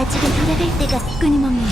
아직은 돌아갈 때가 끊임없네요.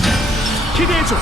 기대해줘.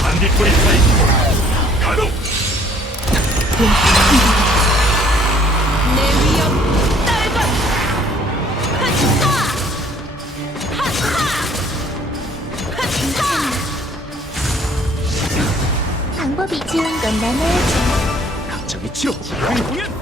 반딧불이 타임 가동 내 위협 딸과 방법이 좋은 건 나눠야죠. 갑자기 큰 공연.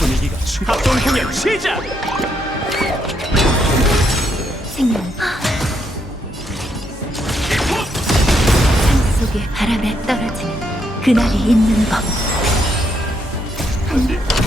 분위기가 충 합동 공연 시작 생명. 삶 속의 바람에 떨어지는 그날이 있는 법.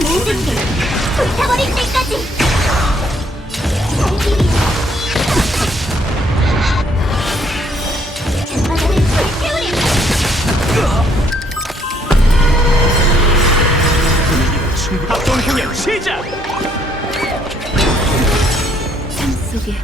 모든 게 불타버릴 때까지.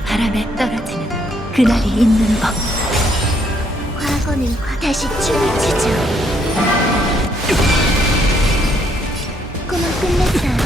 바람에 떨어지는 그날이 있는 법. 과거는 과 다시 춤을 추죠. 꿈은 끝났다.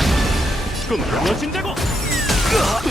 꿈 무너진다고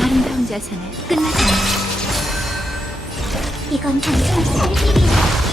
아름다운 끝나지 않아. 이건 단순히 살길이야.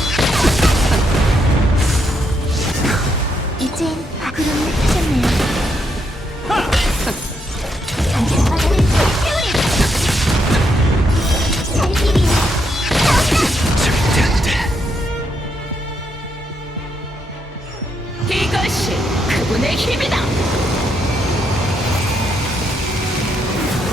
그분의 힘이다.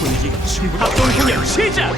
분위기가 충분 합동 공연 시작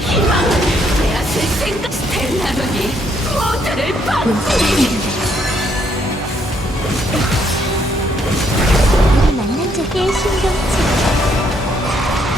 희망을 빼앗을 생각 스텔라론이 모두를 방 우리 만난 적의 신경치.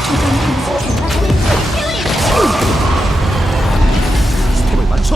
단순히 바다를 불태우리. 스텝을 맞춰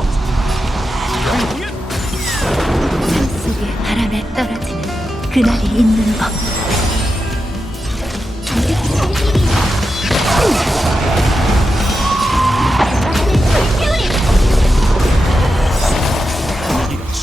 그날이 있는 법.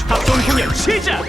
합동 공연 시작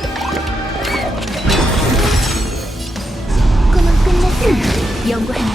꿈은 끝났다. 연구하는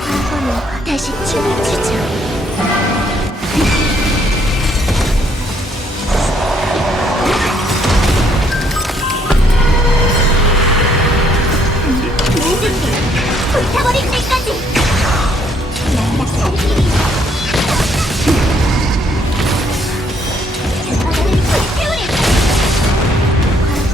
과거는 다시 춤을 추죠.